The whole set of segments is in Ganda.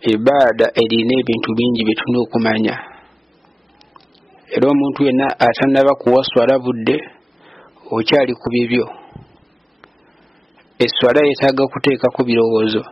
ibaada erina ebintu bingi byetulina okumanya. Era omuntu yenna atanaba kuwa swala budde okyali ku bibyo. Eswala yetaaga kuteekako birowoozo.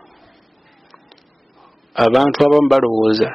Abantu abamu balowooza.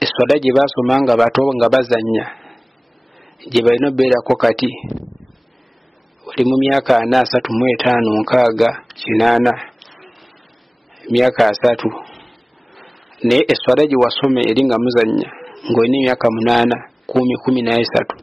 Eswala gye basoma nga bato nga bazanya gye balina obeerako kati oli mu myaka ana asatu mu etaano nkaaga kinaana emyaka asatu naye eswala gye wasoma eri nga muzanya ng'olina emyaka munaana kumi kumi naesatu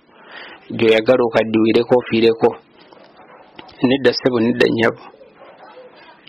gyoyagala okaddiwireko ofiireko nedda ssebo nedda nnyabo.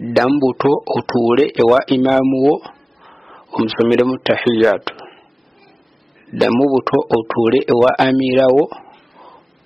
Ddamu buto otuule ewa imaamu wo omusomeremu tahiyaatu ddamu buto otuule ewa amiirawo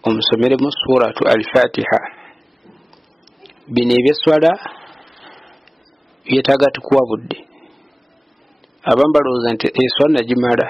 omusomeremu suratu alfatiha bino ebyeswala byetaaga tukuwa budde abamu balowooza nti eswala nagimala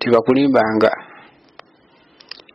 tebakulimbanga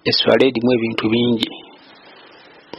eswala erimu ebintu bingi.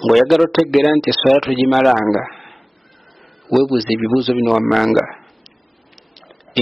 Ng'oyagala otegeera nti eswala togimalanga weebuuza ebibuuzo bino wammanga.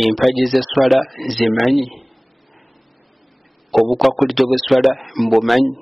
Empagi z'eswala zimanyi obukwakulizo bw'eswala mbumanyi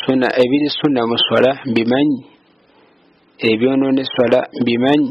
suna ebiri sunna mu swala mbimanyi ebyonoona eswala mbimanyi.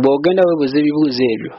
Bw'ogenda weebuuza ebibuuzo ebyo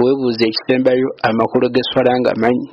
weebuuza ekisembayo amakulu g'eswala nga manyi.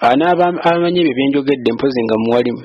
Anaaba amanyi ebyo byenjogedde mpozi nga muwalimu.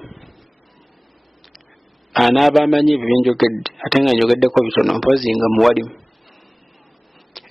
Anaaba amanyi ebyo byenjogedde ate nga njogeddeko bitono mpozi nga muwalimu.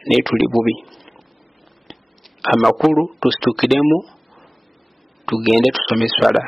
Naye tuli bubi. Amakulu tusitukiremu tugende tusome swala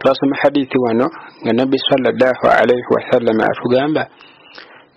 twasoma hadithi wano nga nabbi sallallahu alaihi wasallama atugamba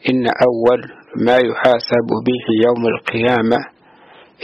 inna awal ma yuhasabu bihi yaumu alqiyama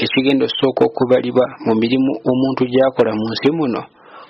ekigenda osooka okubalibwa mu mirimu omuntu gyakola mu nsi muno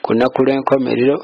ku nnaku lw'enkomerero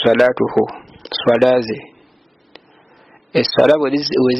salatuhu swala ze eswala bwe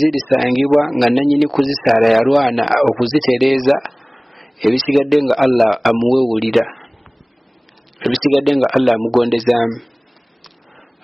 zirisangibwa nga nanyini kuzisaala yalwana okuzitereeza ebisigadde nga allah amuwewulira ebisigadde nga allah amugondezaamu.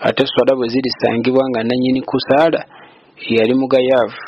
Ate swala bwe zirisangibwa nga nanyini kusaala yali mugayaavu.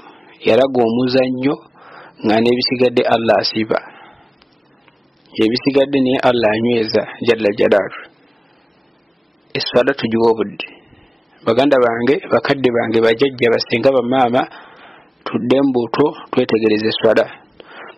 Yalaga omuzannyo nga n'ebisigadde allah asiba. Ebisigadde naye allah anyweza jalla jalaalu eswala tugiwa obudde. Baganda bange bakadde bange bajjajja basenga bamaama tudde mbuto twetegereza eswala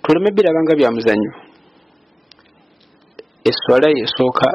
tuleme birabanga bya muzanyo eswala yesooka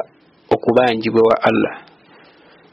okubanjibwa wa allah.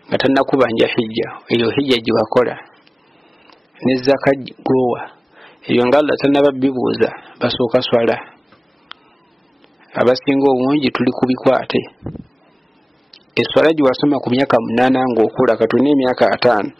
Nga tannakubanja hijja. Eyo hijja gyewakola nezaka gowa ebyo nga allah tannaba bibuuza basooka swala. Abasinga obungi tuli kubikwate eswala gyewasoma ku myaka munaana ngaokula katulina emyaka ataano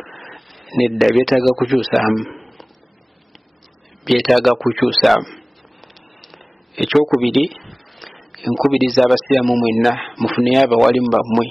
nedda byetaaga kukyusaamu. Byetaaga kukyusaamu. Ekyokubiri enkubiriza abasiraamu mwenna mufuneyo abawalimu bammwe.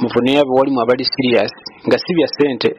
Mufuneyo abawalimu abali sirias nga si bya sente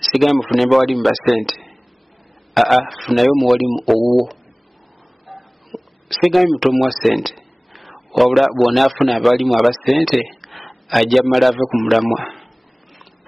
sigaye mufune bawalimu ba sente. Aa funayo muwalimu owuwo. Sigaye mutomuwa sente. Wabula bwonaafuna abalimu aba sente ajja mala ave ku mulamwa.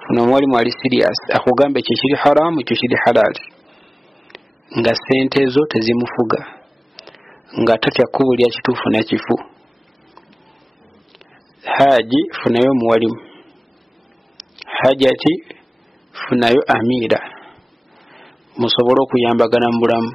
Funa omuwalimu ali sirias akugambe ekyo kiri haramu ekyo kiri halaali nga sente ezo tezimufuga. Nga tatya kkubo lya kituufu nakifu haaji funayo omuwalimu hajati funayo amiira musobole okuyambagana mu bulamu.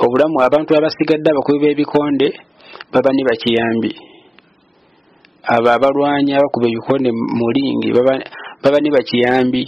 Obulamu abantu abasigadde abakubi b'ebikonde baba ne bakiyambi. Abo abalwanyi abakuba ebikonde mu lingi baba ne bakiyambi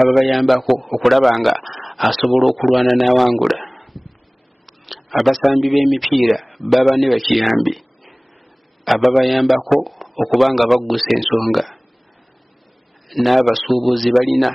ababayambako okulaba nga asobola okulwana n'awangula. Abasambi b'emipiira baba ne bakiyambi ababayambako okuba nga baggusa ensonga n'abasuubuzi balina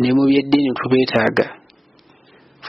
ne mu byeddiini tubeetaaga.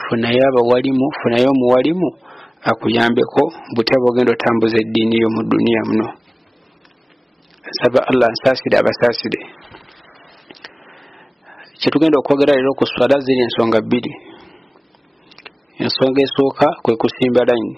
Funayo abawalimu funayo omuwalimu akuyambeko butya bwogenda otambuza eddiini yo mu duniya muno. Nsaba allah nsaasire abasaasire. Kyetugenda okwogera leero ku swala ziri ensonga bbiri. Ensonga esooka kwe kusimba layini.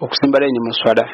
Okusimba layini mu swala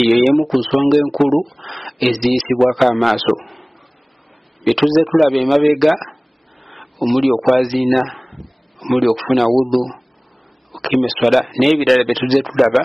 eyo yemu ku nsonga enkulu eziyisibwako amaaso. Byetuzze tulaba emabega omuli okwaziina omuli okufuna wudhu okima eswala n'ebirala byetuzze tulaba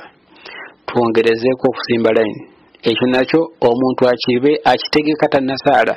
twongerezeeko okusimba layini ekyo nakyo omuntu akibe akitegeka tannasaala.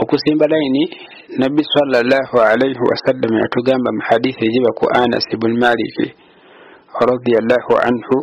Okusimba layini nabbi salallahu alaihi wasallam yatugamba mu hadithi egiba ku anas buni maliki radiallahu anhu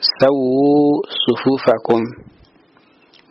sawu sufufakum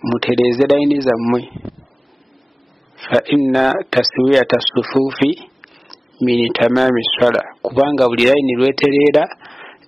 mutereze layini zammwe. Fa inna taswiyata sufufi min tamami swala kubanga buli layini lwetereera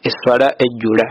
eswala ejjula.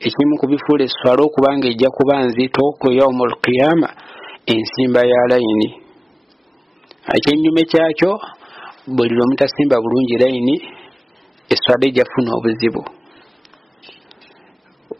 Ekimu kubifuula eswala okubanga ejja kuba nzito ku yaumu alqiyama ensimba ya layini. Ekyenyume kyakyo buli lwemutasimba bulungi layini eswala ejjafuna obuzibu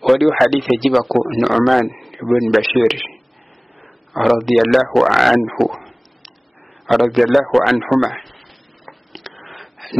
waliwo hadithi egiba ku numan ibn bashir radiallahu anhu radiallahu anhuma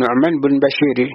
numan bun bashiri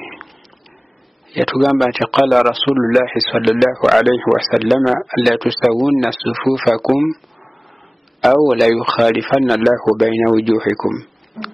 yatugamba nti qala rasulullahi salllah alaihi wasallama la tusawunna sufufakum au la yukhalifanna llahu baina wujuhikum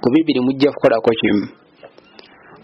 ku bibiri mujja kukolako kimu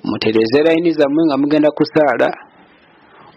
mutereze layini zammwe nga mugenda kusaala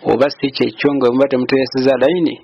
oba si kyekyo nga muba temutereseza layini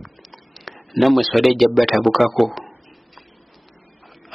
nammwe swala ejja batabukako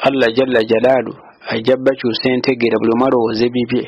allah jalla jalaalu ajja bakyusa entegera buli omu alowooza ebibye.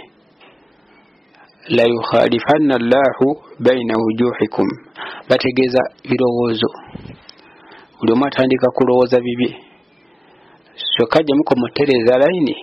La yukhalifanna llahu baina wujuhikum. Bategeeza birowoozo. Buli omu atandika kulowooza bibye. Kyokka gyemuko mutereza layini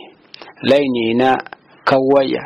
layini erina kawaya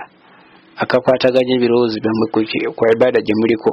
akakwataganya ebirowoozo byammwe ku ibaada gye muliko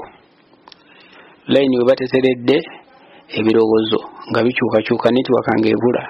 layini we bateteredde ebirowoozo nga bikyukakyuka netiwaka nga ebula.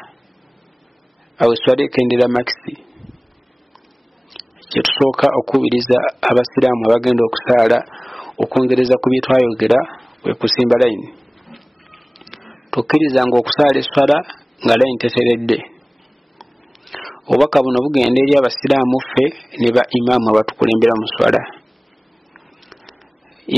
Awo eswala ekendera makisi kyetusooka okukubiriza abasiraamu abagenda okusaala okwongereza ku byetwayogera kwe kusimba layini tukkirizanga okusaala eswala nga layini teteredde. Obubaka buno bugenda eri abasiraamu ffe ne ba imaamu abatukulembera mu swala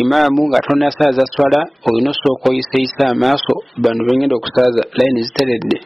imaamu nga tonasaaza swala olina osooka oyiseeyisa amaaso bano bengenda okusaaza layini ziteredde.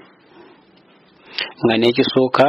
Nga nekisooka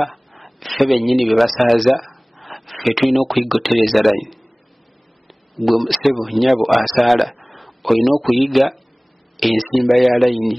ffe bennyini bye basaaza ffe tulina okuyiga otereza layini gwe sebo nyabo asaala olina okuyiga ensimba ya layini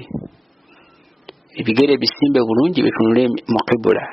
ebigere bisimbe bulungi bitunule mu kibula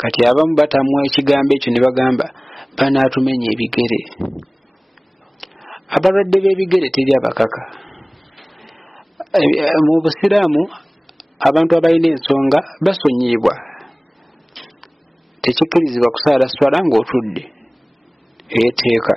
kati abamu batamwa ekigambo ekyo ne bagamba banaatumenya ebigere abalwadde b'ebigere teri abakaka. Mu busiraamu abantu abalina ensonga basonyibwa tekikkirizibwa kusaala swala ng'otudde eyeteeka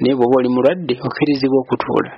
naye bwoba oli mulwadde okkirizibwa okutuula.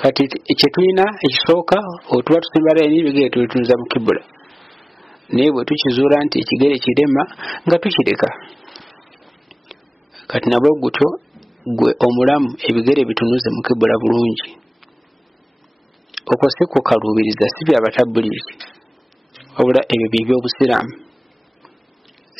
Kati kyetulina ekisooka otuba tusimbala n'ebigere tulitunuza mu kibula. Naye bwe tukizuula nti ekigere kirema nga tukireka kati nabwe gutyo gwe omulamu ebigere bitunuze mu kibula bulungi. Okwo si kukaluubiriza si byabatabuliki wabula ebyo byebyobusiraamu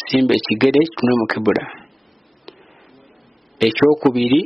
simba ekigere kitunule mu kibula. Ekyokubiri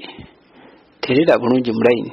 terera bulungi mu layini.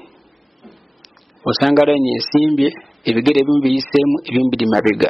Osanga layini esimbye ebigere ebimu biyiseemu ebimu biri mabega.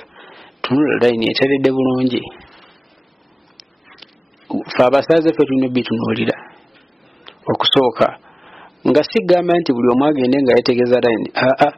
Tunula layini eteredde bulungi fe abasaaze fe tulina bitunuulira okusooka. Nga sigamba nti buli omu agende nga yetegeeza layini aa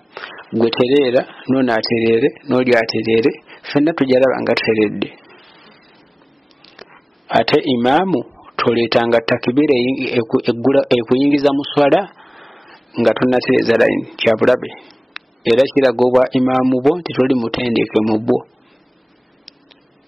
gwe tereera noono atereere nooli atereere fenna tujalaba nga tuteredde ate imaamu toleetanga takibira ekuyingiza mu swala nga tonatereza layini kyabulabe era kiraga obwa imaamu bo nti toli mutendeke mu bwo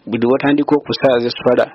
buli watandika okusaaza eswala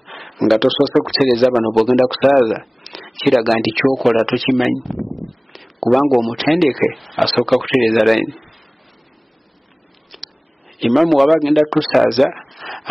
nga tosoose kutereza bano bwogenda kusaaza kiraga nti kyokola tokimanyi. Kubanga omutendeke asooka kutereza layini imaamu waba agenda tusaaza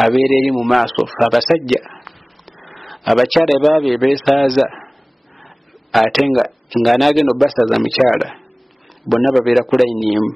abeera eri mu maaso fe abasajja abakyala baaba ebesaaza ate nga ng'anaagenda obbasaaza mukyala bonna babeera ku layini emu.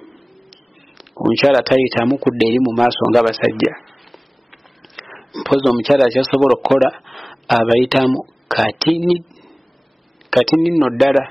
Omukyala tayitamu kudda eri mu maaso ng'abasajja mpozi omukyala kyasobola okukola abayitamu katini katini nno ddala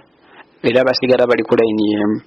era basigala bali ku layini emu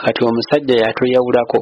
kati omusajja yatoyawulako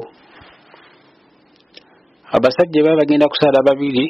abasajja baba bagenda kusaala babiri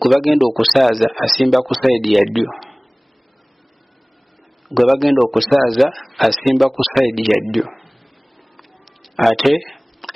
gwe bagenda okusaaza asimba ku saidi ya ddyo. Gwe bagenda okusaaza asimba ku saidi ya ddyo. Ate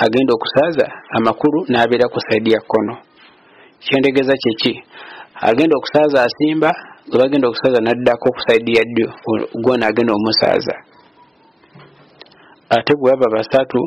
agenda okusaaza amakulu n'abeera ku saidi ya kkono. Kyendegeeza kyeki agenda okusaaza asimba gwe bagenda okusaaza n'addako ku saidi ya ddyo gwona agenda omusaaza. Ate bwe baba basatu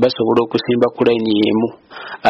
basobola okusimba ku layini yemu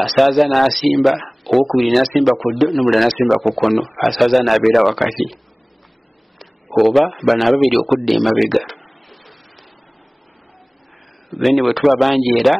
asaaza n'asimba owokubiri n'asimba ku ddyo nomulala n'asimba ku kkono. Asaaza n'abeera wakati. Oba bano ababiri okudda emabega. Then bwe tuba bangi era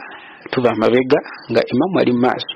tuba amabega nga imamu ali mu maaso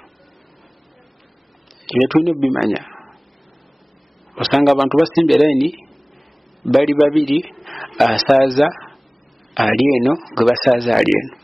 ebyo tulina obimanya osanga abantu basimbye layini bali babiri asaaza ali eno gwe basaaza ali eno.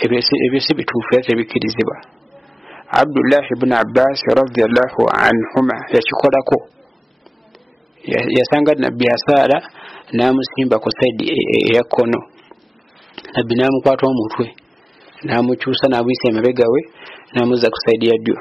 Ebyo si bituufu era tebikkirizibwa. Abdullahi bunu abbas radiallahu anhuma yakikolako. Yasanga nabbi asaala namusimba ku saidi e, e, kkono nabbi namukwata omutwe namukyusa namwisa emabega we namuzza ku saidi ya ddyo.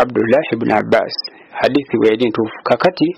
Abdullahi bunu abbas hadithi weeri ntuufu. Kakati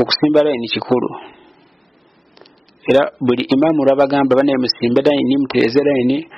okusimba layini kikulu. Era buli imamu lwabagamba banaye musimbe layini mutereze layini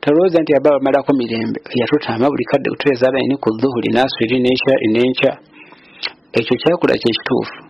talowooza nti aba bamalako mirembe. Yatutama buli kadde kutereza layini ku dhuhuri naswiri nenkya nenkya. Ekyo kyakola kyekituufu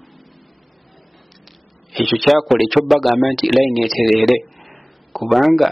ekyo kyakola ekyobagamba nti layini etereere kubanga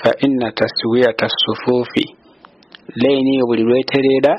fa inna taswiyata sufuufi. Layini eyo buli lwetereera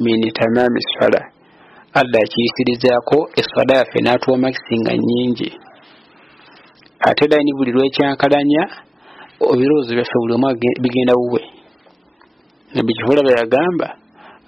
mini tamami swala allah akiyisirizaako eswala yaffe n'atuwa makisinga nyingi ate layini buli lwekyankalanya ebirowoozo byaffe buli omu bigenda wuwe nabikifula bwe yagamba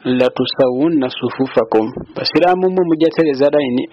latusawunna sufufakum basiraamu mu mujja tereza layini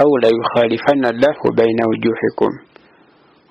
au layukhalifanna llahu baina wujuhikum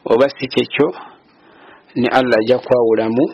oba si kyekyo ne allah ajja kwawulamu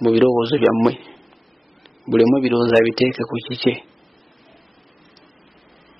mu birowoozo byammwe buli omu ebirowoozo abiteeke ku kike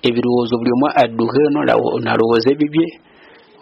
ebirowoozo buli omu adduke no nalowooza ebibye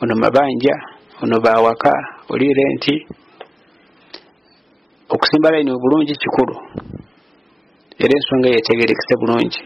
ono mabanja ono bawaka oliire nti okusimba layini obulungi kikulu era ensonga yetegerekese bulungi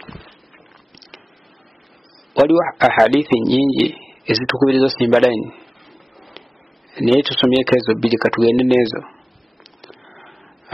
waliwo ahadithi nyingi ezitukubiriza osimba layini naye tusomyeko ezo bbiri katugende neezo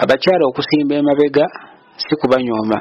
abakyala okusimba emabega si kubanyooma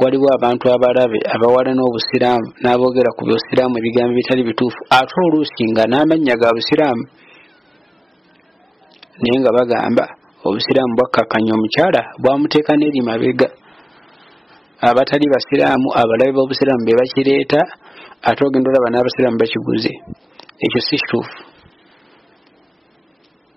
waliwo abantu abalabe abawala n'obusiraamu n'aboogera ku busiraamu ebigambo bitali bituufu ate oluusi nga n'amannya ga busiraamu. Naye nga bagamba obusiraamu bwakkakanya omukyala bwamuteeka n'eri mabega abatali basiraamu abalabe b'obusiraamu be bakireeta ate ogenda olaba n'abasiraamu bakiguze. Ekyo si kituufu.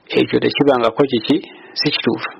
Ekyo tekibangako kiki? Si kituufu.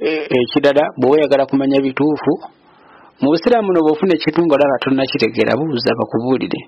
Ekirala bweoyagala kumanya bituufu mu busiraamu no bwofuna ekitu nga olaba tonnakitegeera buuza bakubuulire.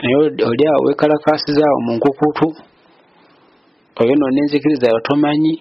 Naye oli awo wekalakasizaawo mu nkukutu oyo no nenzikiriza yo tomanyi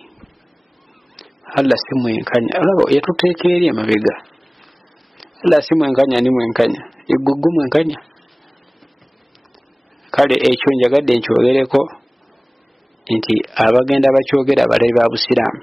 allah si mwenkanya olaba yatuteeka eri emabega allah si mwenkanya ni mwenkanya egguggu mwenkanya kale ekyo njagadde nkyogereko nti abagenda bakyogera abalabi ba busiraamu.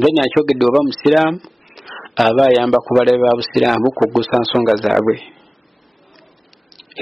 Then akyogedde oba musiraamu aba ayamba ku balabe ba busiraamu kuggusa nsonga zaabwe.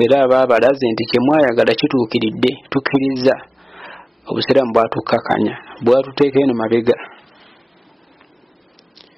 Era aba balaze nti kyemwayagala kituukiridde tukkiriza. Obusiraamu bwatukkakanya bwatuteeka eno mabega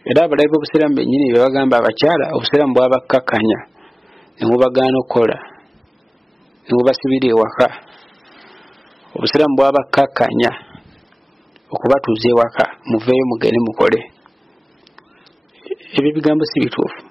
era abalabe b'obusiraamu bennyini bebagamba abakyala obusiraamu bwabakkakkanya nemubagaana okukola nemubasibira ewaka. Obusiraamu bwabakkakkanya okubatuuza ewaka muveeyo mugende mukole. Ebyo ebigambo si bituufu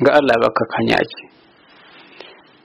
nga allah abakkakkanyaki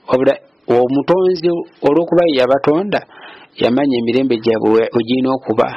wabula omutonzi olw'okuba ye yabatonda yamanya emirembe gyabwe ogirina okuba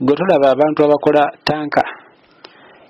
gwe tolaba abantu abakola tanka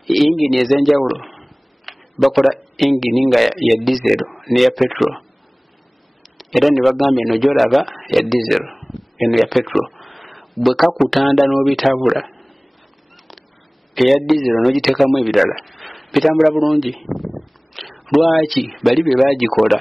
ingini ez'enjawulo bakola ingini nga ya dizero neya petro era ne bagamba eno gyolaba ya dizero eno ya petro bwe kakutanda n'obitabula eya dizero n'ogiteekamu ebirala bitambula bulungi. Lwaki? Bali bye bagikola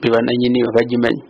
bebananyini bagimanyi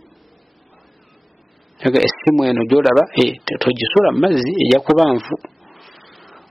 essimu eno gyolaba eh, togisuula mu mazzi ejja kuba nfu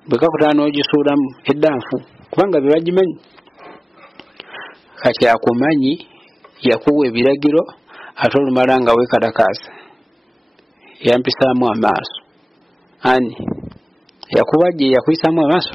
bwekakutana n'ogisuulamu edda nfu kubanga bebagimanyi kati akumanyi yakuwa ebiragiro ate olumala nga wekalakaasa yampisaamu amaaso. Ani? Yakuba gye yakuyisaamu amaaso?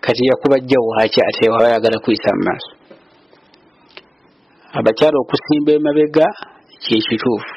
Kati yakubajja waaki ate wabayagala kuyisa mu maaso? Abakyala okusimba emabega kyekituufu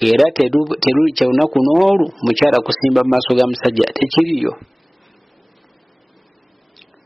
era teruli kyolunaku n'olu mukyala kusimba mu maaso ga musajja tekiriyo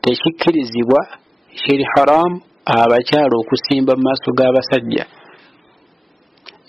tekikkirizibwa kiri haramu abakyala okusimba mu maaso g'abasajja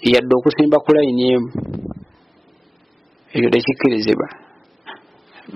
yadde okusimba ku layini emu ekyo tekikkirizibwa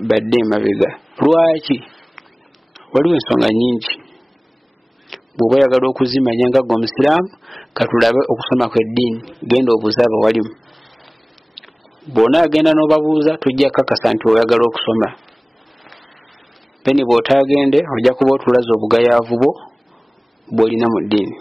badde emabega lwaki waliwo ensonga nyingi bw'oba oyagala okuzimanya nga gwe omusiraamu katulabe okusoma kweddiini genda obuuza abawalimu bwona agenda n'obabuuza tujja kakasa nti oyagala okusoma. Beni bw'otagende ojja kuba otulaza obugayaavu bwo bw'olina mu ddiini.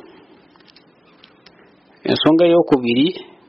Ensonga ey'okubiri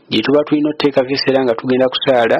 gye tuba tulina oteekako eseera nga tugenda kusaala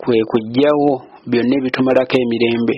kwe kujjawo byonna ebitumalako emirembe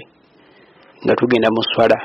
nga tugenda mu swala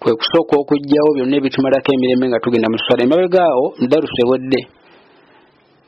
kwe kusooka okugjawo byonna ebitumalako emirembe nga tugenda mu swala emabega awo mudarusu ewedde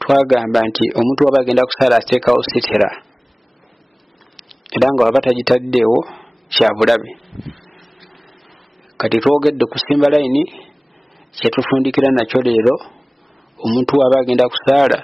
twagamba nti omuntu waba agenda kusaala ateekawo sitera era nga waba tagitaddeewo kyabulabe kati twogedde kusimba layini kyetufundikira nakyo leero omuntu waba agenda kusaala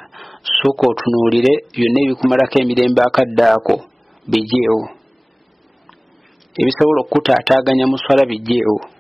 sooka otunuulire byonna ebikumalako emirembe akadde ako bijeewo ebisobola okukutaataaganya mu swala bijeewo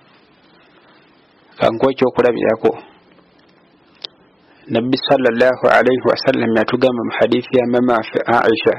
kankuwa ekyokulabirako nabbi sallallahu alaihi wasallam yatugamba mu hadithi ya mamaafe aisha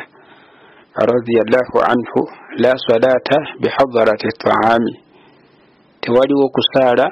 radiallahu anhu la salata bihadarati taami. Tewaliwo okusaala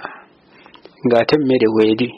ng'ate emmere weeri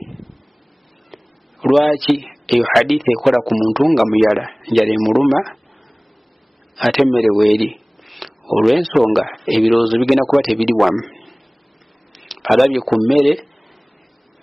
lwaki eyo hadithi ekola ku muntu nga muyala njala emuluma ate emmere weeri olw'ensonga ebirowoozo bigenda kuba tebiri wamu alabye ku mmere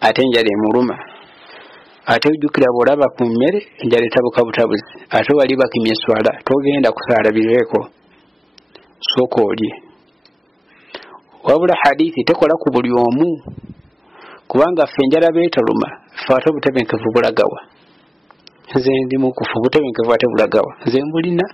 ate enjala emuluma. Ate ojjukira bw'olaba ku mmere enjala etabuka butabuzi ate wali bakimye swala togenda kusaala birweko sooka olye. Wabula hadithi tekola ku buli omu kubanga ffe enjala beetaluma ffe ate obutebenkevu bulagawa. Nze ndi mukufu obutebenkevu ate bulagawa. Nze mbulina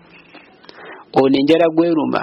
ono enjala gweruma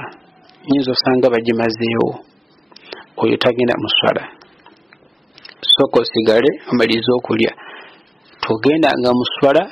nyinza osanga bagimazeewo oyo tagenda muswala sooka osigale omaliriza okulya togenda nga muswala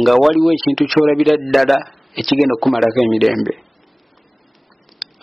nga waliwo ekintu kyolabira ddala ekigenda okumalako emirembe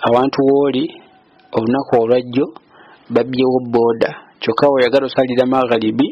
awantu wooli olunaku olwajjo babyewo booda kyokka weoyagala osalira maghalibi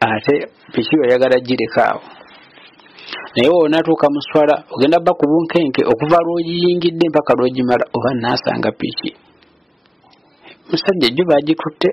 ate piki oyagala girekaawo naye woonatuuka muswala ogenda bba ku bunkenke okuva lwogiyingidde mpaka lwogimala oba naasanga piki musajja ejjo bagitutte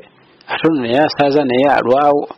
ate ono naye asaaza naye alwawo.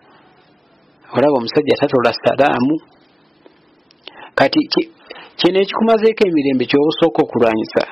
Olaba omusajja tatola salaamu. Kati kino ekikumazeeko emirembe kyoba osooka okulwanyisa?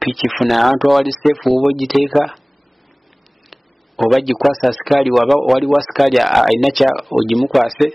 Pikifuna awantu awali seefu woba ogiteeka? Oba gikwasa sikaali waba waliwo sikaali alina kya ogimukwase?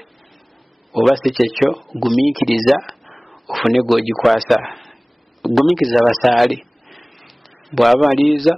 Oba si kyekyo? Gumiikiriza ofune gwogikwasa gumiikiriza basaale. Bwamaliriza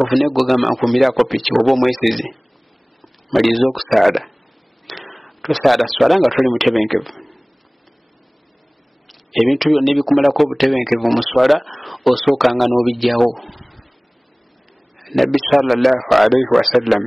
ofune gwogamba nkumirako piki oba omwesizi maliriza okusaala tosaala swala nga toli mutebenkevu ebintu byonna ebikumalako obutebenkevu muswala osookanga n'obijjawo nabbi salallahu alaihi wasallam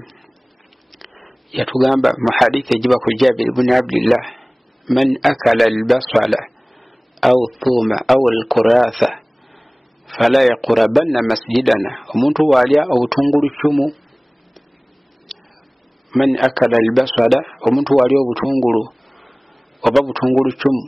yatugamba mu hadithi egiba ku jabiri buni abdillah man akala albasala au thuma au alkuratha fala yaqurabanna masjidana omuntu waalya obutungulu cumu man akala albasala omuntu waalya obutungulu oba butungulu cumu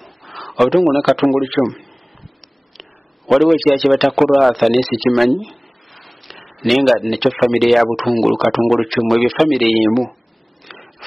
obutungulu ne katungulu cumu waliwo ekira kibata kuratha naye sikimanyi naye nga nekyo famire ya butungulu katungulu cumu ebyo famire yemu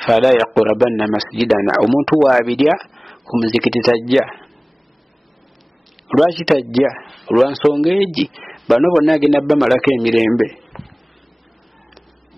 fala yaqurabanna masjidana omuntu waabirya ku muzikiti tajja lwaki tajja? Olwansonga egi. Bano bonna agenda bamalako emirembe.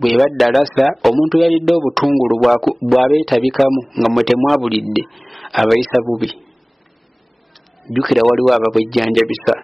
Bwe baddalasa omuntu yalidde obutungulu bw'abeetabikamu nga mwe temwabulidde abayisa bubi. Jjukira waliwo ababwejjanjabisa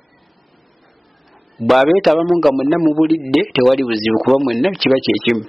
bw'abeetabamu nga mwenna mubulidde tewali buzibu kuba mwenna kiba kyekimu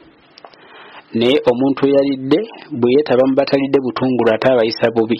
naye omuntu eyalidde bwe yeetabamu batalidde butungulu ate abayisa bubi.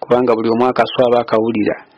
Kubanga buli omu akaswaba akawulira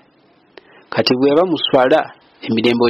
kati bweba muswala emirembe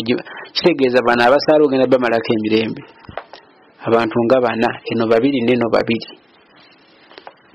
kitegeeza bano abasaala ogenda bamalako emirembe. Abantu nga bana eno babiri neno babiri.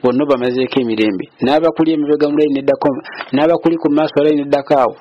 Bonna bamazeeko emirembe. N'abakuli emibega mulayi neddako n'abakuli ku maaso alayi neddako awo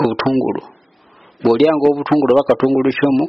obutungulu. Bw'olyanga obutungulu oba katungulu kyomu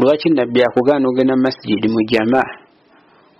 lwaki nabbi akugaana ogenda mu masijidi mu jama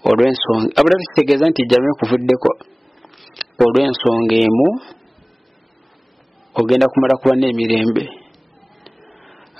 olw'ensonga? Abula tukitegeeza nti jama ekuvuddeko olw'ensonga emu ogenda kumala kuba n'emirembe.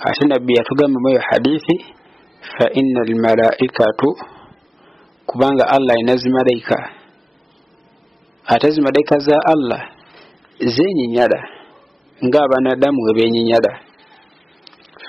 Ate nabbi yatugambamu eyo hadithi fa inna almalaikatu kubanga allah ayina zimalaika ate zimalaika za allah zenyinyala ng'abanadamu webenyinyala benyinyala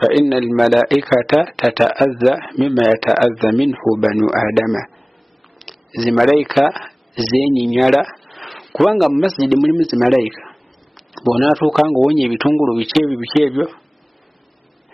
fa inna almalaikata tataazza mima yataazza minhu banu adama zimalaika zenyinyala kubanga mu masijidi mulimu zimalaika bw'onaatuuka ng'owonya ebitungulu biki ebyo biki ebyo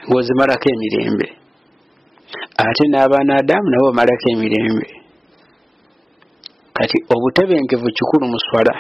ng'ozimalako emirembe. Ate n'abaana adamu nabo bamalako emirembe. Kati obutebenkevu kikulu mu swala.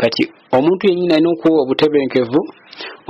Kati omuntu yenyini alina okuwa obutebenkevu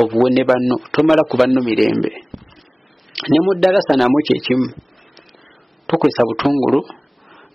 obuwe ne banno tomala ku banno mirembe. Ne mu ddalasa namwe kyekimu tukwesa butungulu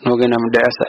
n'ogenda mu ddalasa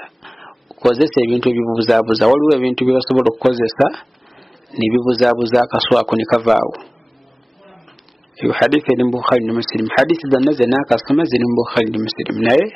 kozesa ebintu ebibuzaabuza waliwo ebintu bye basobola okukozesa ne bibuzaabuza akaswako ne kavaawo. Eyo hadithi eri mu bukhari ne musirimu hadithi zonna ze naakasoma ziri mu bukhari ne musirimu naye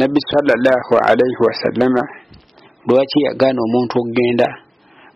nabbi salallahu alaihi wasallama lwaki yagaana omuntu okugenda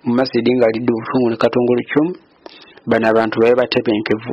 mu masidi nga alidde obutungu ne katongole kyumu bano abantu babe batebenkevu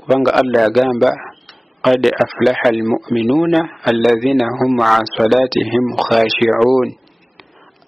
kubanga allah yagamba qad aflaha almuminuuna allazina hum an salatihim khashiun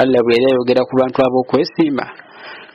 allah bwe era yayogera ku bantu ab'okwesiima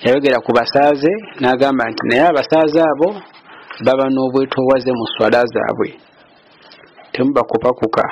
yayogera ku basaaze n'agamba nti naye abasaaze abo baba n'obwetowaze mu swala zaabwe. Temubakupakuka.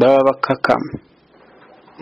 Baba bakkakkamu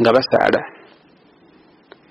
nga basaala.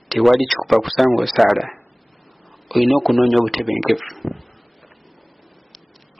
Tewali kikupakusa ngaosaala olina okunoonya obutebenkevu.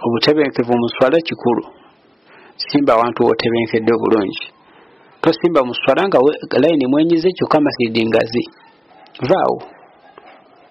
Obutebenkevu mu swala kikulu simba awantu wotebenkedde obulungi tosimba mu swala nga layini mwenyize kyokka masidi ngazi. Vaawo.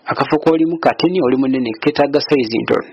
Akafo koolimu katini oli munene ketaaga saizi ntono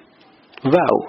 vaawo.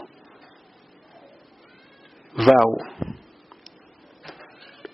Vaawo.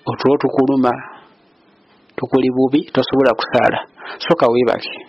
Otulo tukuluma tukuli bubi tosobola kusaala. Soka weebake.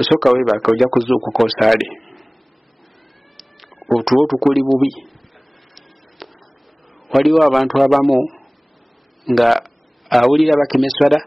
Soka weebake ojja kuzuukuka osaale. Otulo tukuli bubi waliwo abantu abamu nga awulira bakemeswala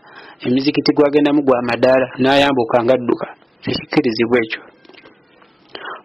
emizikiti gwagendamu gwa madaala n'ayambuka nga adduka tekikkirizibwa ekyo.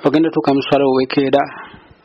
Ogenda tuuka muswala owekeera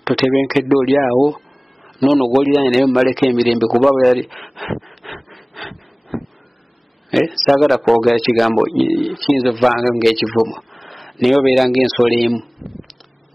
totebenkedde oli awo noono gwoliranye naye mumaleko emirembe kuba bwe yali. Eh, saagala kwogera kigambo kiyinza ovanga ngaekivumo naye obeera ngaensolo emu.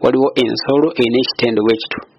Waliwo ensolo erina ekitendo bwekito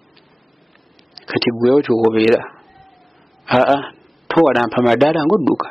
kati gwewo tyowobeera aa towalampa madaala ngaodduka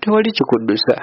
tewali kikuddusa.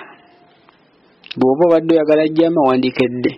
Bw'oba obadde oyagala jjama wandikeddde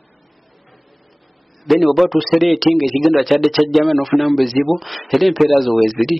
then oba otuuse leeti ngaekigendo kyadde kyajjama n'ofunamu buzibu era empeera zo weeziri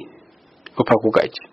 opakukaki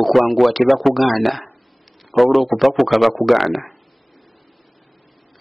okwanguwa tebakugaana. Wabula okupakuka bakugaana.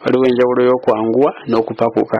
Waliwo enjawulo y'okwanguwa n'okupakuka.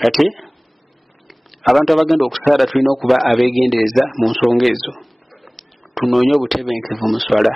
Kati abantu abagenda okusaala tulina okuba abegendereza mu nsonga ezo. Tunoonye obutebenkevu mu swala.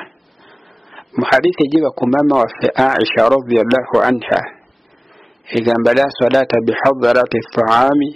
Mu hadithi egiba ku maama waffe aisha radiallahu anha egamba la salata bihadarati taami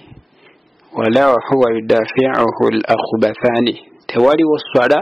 wala wahuwa yudafiuhu l akhubathani tewaliwo swala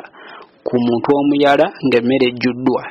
ku muntu omuyala ng'emmere ejjuddwa.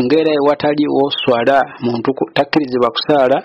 Ngaera ewataliwo swala muntu takkirizibwa kusaala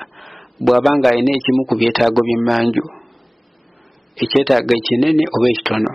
bw'aba nga alina ekimu ku byetaago by'emmanju ekyetaago ekinene oba ekitono.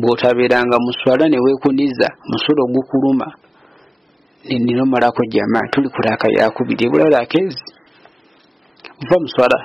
Bw'otabeeranga mu swala ne weekuniza musolo gukuluma ninomalako jama tuli kulaaka yakubiri ebulala akeezi va mu swala.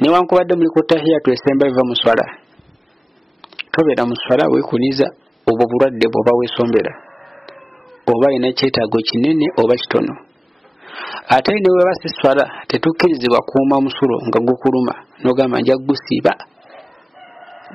Newankubadde muli kutahiyatu esemba biva mu swala. Tobeera mu swala weekuniza obwo bulwadde bwoba weesombera oba alina kyetaago kinene oba kitono ate ne weba si swala tetukkirizibwa kuuma musulo nga gukuluma nogamba nja gusiiba.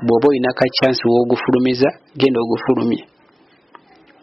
Bw'oba olina kacyansi woogufulumiza genda ogufulumye.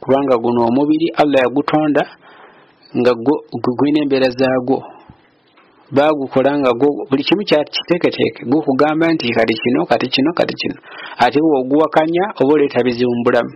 Kubanga guno omubiri allah yagutonda nga gulina embeera zaagwo. Bagukola nga buli kimu kyakiteeketeeke gukugamba nti kati kino kati kino kati kino. Ate wooguwakanya oba oleeta bizibu mu bulamu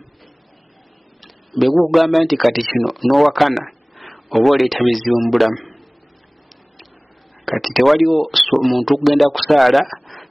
bwe gukugamba nti kati kino n'owakana oba oleeta bizibu mu bulamu. Kati tewaliwo muntu kugenda kusaala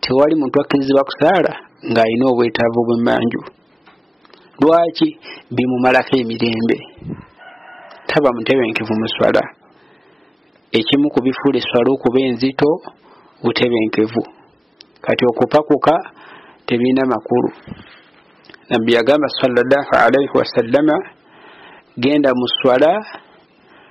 tewali muntu akkirizibwa kusaala ng'alina obwetaavu bw'emmanju lwaki bimumalako emirembe? Taba mutebenkevu muswala ekimu ku bifuula eswala okuba enzito butebenkevu. Kati okupakuka tebirina makulu. Nabbi yagamba salallahu alaihi wasallama genda mu swala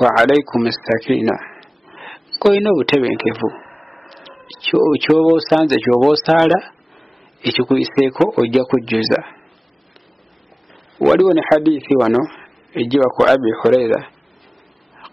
wa alaikum sakina ngaolina obutebenkevu kyoba osanze kyoba osaala ekikuyiseeko ojja kujjuza waliwo ne hadithi wano ejiba ku abi huraira.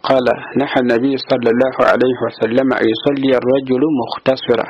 Qala naha nabiyu sala llahu alaihi wasallama an yusalliya arrajulu mukhtasira.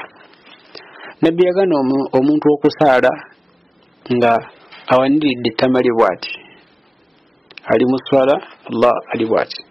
Nabbi yagana omuntu okusaala nga awaniridde ettama lye bwati. Ali muswala allah ali bwati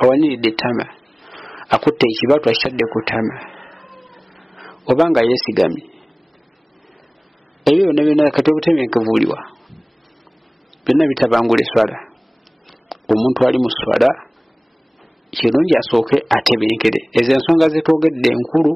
awaniridde ettama akutta ekibatu akitadde ku ttama oba nga yeesigamye ebyo byonna byonna kati obutebenkevuuliwa byonna bitabangula eswala omuntu ali mu swala kirungi asooke atebenkere ezo ensonga zetwogedde enkulu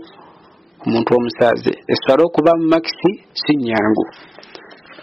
omuntu omusaaze eswala okuba mu makisi si nyangu.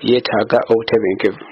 Yeetaaga obutebenkevu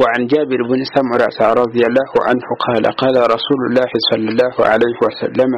وعن جابر بن سمرة رضي الله عنه قال قال رسول الله صلى الله عليه وسلم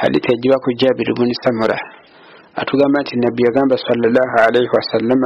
حديث يجيبك جابر بن سمرة؟ أتقامت النبي صلى الله عليه وسلم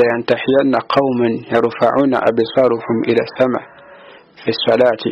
لينتحين قوما يرفعون أبصارهم إلى السماء في الصلاة.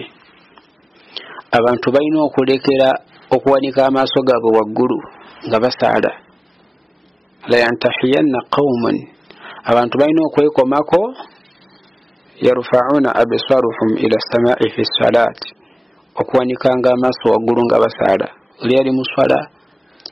abantu balina okulekera okuwanika amaaso gaabwe waggulu nga basaala layantahiyanna qauman abantu balina okwekomako yarufauna absaruhum ila samai fi salat okuwanikanga amaaso waggulu nga basaala. Oli ali mu swala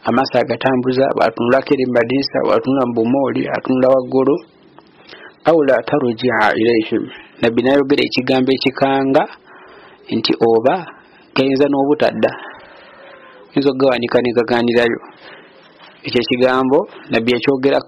amaaso agatambuza bwatunulako eri mumadinisa bwatunula mu bumooli atunula waggulu au la tarujia ilaihim nabbi nayogera ekigambo ekikanga nti oba gayinza n'obutadda. Oyinza okugawanika negaganirayo. Ekyo ekigambo nabbi yakyogera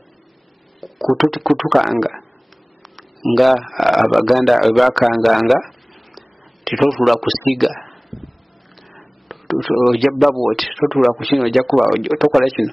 kutukanga nga abaganda webakanganga tetotula kusiga. Ojja babwoti totula ku kino ojja kuba tokola kino.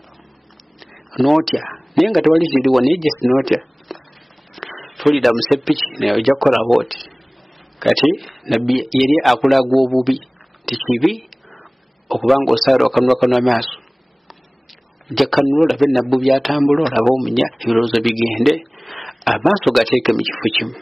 Nootya. Naye nga tewali kiriwo naye just nootya. Tulira musepiki naye ojja kukola bwoti kati nabbi yeri akulaga obubi tikibi okubanga osaala okanula kanula maaso. Ojja kanula olabe nabbu byatambula olabe omunya ebirowoozo bigende amaaso gateeke mu kifo kimu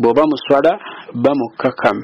bw'oba muswala bamukakamu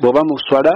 bw'oba muswala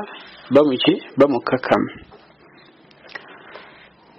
bamuki bamukakamu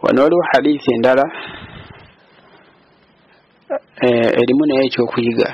wano waliwo hadithi endala erimu naye ekyokuyiga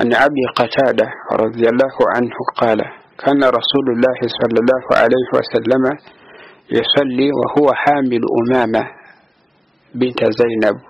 عن أبي قتادة رضي الله عنه قال كان رسول الله صلى الله عليه وسلم يصلي وهو حامل أمامة binta zainabu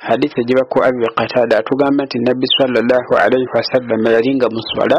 hadisi egibako abi qatada atugamba nti nabbi salallahu alaihi wasallama yalinga muswala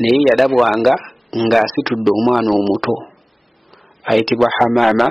naye yalabwanga ng'asitudde omwana omuto. Ayitibwa hamaama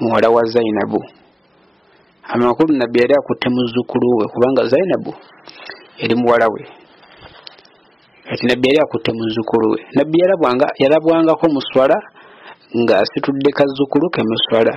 muwala wa zainabu. Amakulu nabbi yali akutte muzzukulu we kubanga zainabu yali muwala we. Kati nabbi yali akutte muzzukulu we. Nabbi yalabwangako muswala ng'asitudde kazzukulu ke muswala.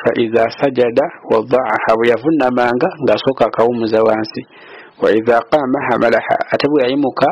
Fa iza sajada wadaaha bwe yavunamanga ng'asooka akawumuza wansi wa iza qaama hamalaha ate bwe yayimuka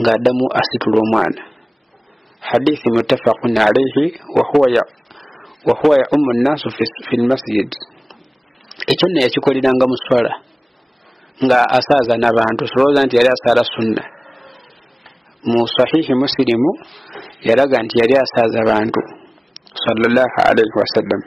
ng'addamu asitula omwana hadithi muttafaqun alaihi wahuwa wahuwa yaumu nnaasu fi lmasjid ekyo nno yakikoleranga mu swala nga asaaza n'abantu solowooza nti yali asaala sunna mu sahihi musilimu yalaga nti yali asaaza bantu salllah alaihi wasallam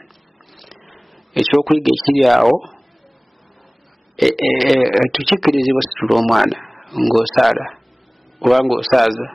ekyokuyiga ekiri awo e, e, e, tukikkirizibwa situla omwana ng'osaala oba ng'osaaza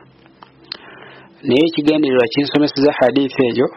naye ekigendererwa kinsomeseza hadithi eyo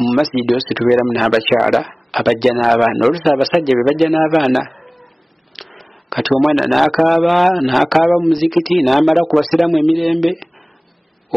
mu masijidi osi tubeeramu n'abakyala abajja n'abaana. Olusi abasajja be bajja n'abaana kati omwana n'akaaba n'akaaba mu muzikiti n'amala kubasiramu emirembe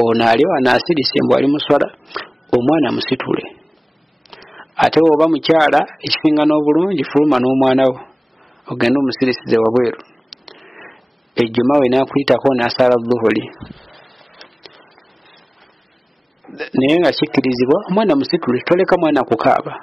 ono ali wano asirise mbw ali muswala omwana musitule ate woba mukyala ekisinga n'obulungi fuluma n'omwana wo ogenda omusirisize wabweru. Ejjuma we nakuyitako nasala dhuhuli naye nga kikkirizibwa omwana musitule toleka mwana kukaaba.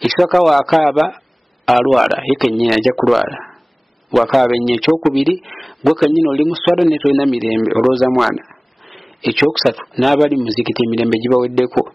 Ekisooka wakaaba alwala ye kenyini ajja kulwala. Wakaaba ennyo ekyokubiri gwe kenyini oli muswala ne tolina mirembe olowooza mwana. Ekyokusatu n'abali muzikiti emirembe gibaweddeko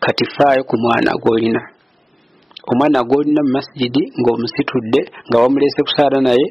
kati faayo ku mwana gwolina. Omwana gwolina mu masijidi ng'omusitudde nga wamulese kusaala naye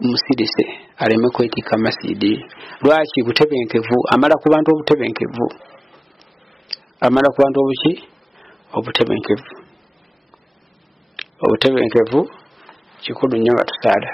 musirise aleme kwetika masijidi. Lwaki? Butebenkevu. Amala ku bantu obutebenkevu. Amala ku bantu obuki? Obutebenkevu. Obutebenkevu kikulu nnyo nga tusaala.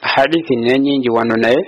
Hadithi nina nyingi wano naye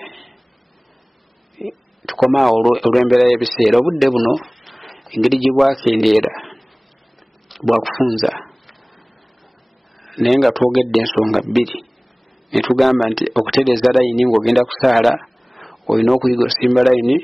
tukomaawo olw'embeera y'ebiseera. Obudde buno engeri gye bwakendeera bwakufunza. Naye nga twogedde ensonga bbiri netugamba nti okutereeza layini ngaogenda kusaala olina okuyiga osimba layini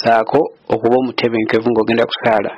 saako okuba omutebenkevu ngaogenda kusaala.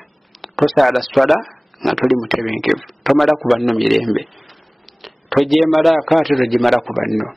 Tosaala swala nga toli mutebenkevu tomala ku banno mirembe. Togyemalaako ate togimala ku banno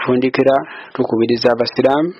fundikira tukubiriza abasiraamu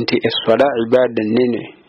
nti eswala ibaada nene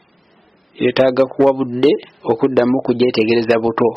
yetaaga kuwa budde okuddamu okugyetegereza buto.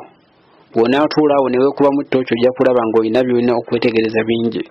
Bwonaatuulaawo newekuba mu tookyo ojja kulaba ngaolina byolina okwetegereza bingi.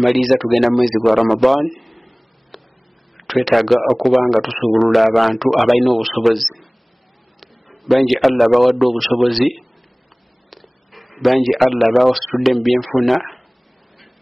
Maliriza tugenda mu mwezi gwa ramadan. Twetaaga okuba nga tusuubulula abantu abalina obusobozi. Bangi allah bawadde obusobozi. Bangi allah bawasitudde mu byenfuna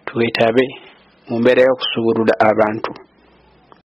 twetabe mu mbeera y'okusuubulula abantu